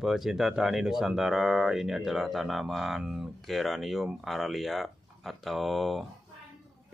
Pecinta tani Nusantara, ini adalah tanaman Geranium aralia atau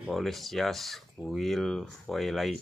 Polisias Guil Voilai.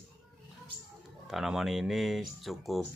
Tanaman ini cukup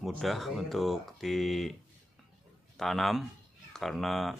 mudah untuk ditanam karena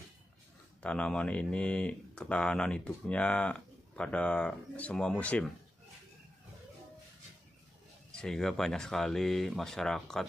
tanaman ini ketahanan hidupnya pada semua musim sehingga banyak sekali masyarakat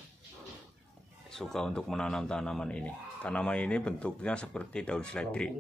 suka untuk menanam tanaman ini. Tanaman ini bentuknya seperti daun seledri.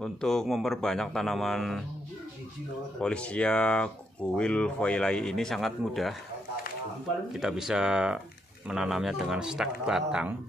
Untuk memperbanyak tanaman Polisia kuil voilai ini sangat mudah. Kita bisa menanamnya dengan stek batang.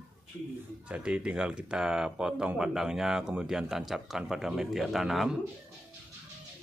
Jadi tinggal kita potong batangnya kemudian tancapkan pada media tanam.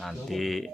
Nanti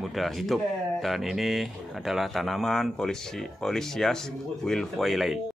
mudah hidup. Dan ini adalah tanaman polisi polisias wilfoilei